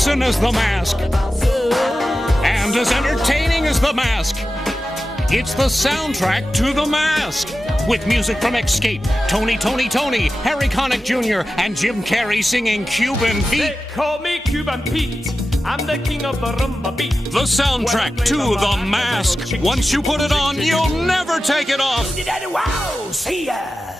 As the mask. And as entertaining as the mask. It's the soundtrack to The Mask. With music from Xscape, Tony, Toni, Toné, Harry Connick Jr., and Jim Carrey singing Cuban Pete. They call me Cuban Pete. I'm the king of the rumba beat. The soundtrack to The Mask. Once you put it on, you'll never take it off. Wow, see ya.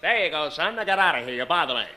There you go, son. Now get out of here. You're bothering.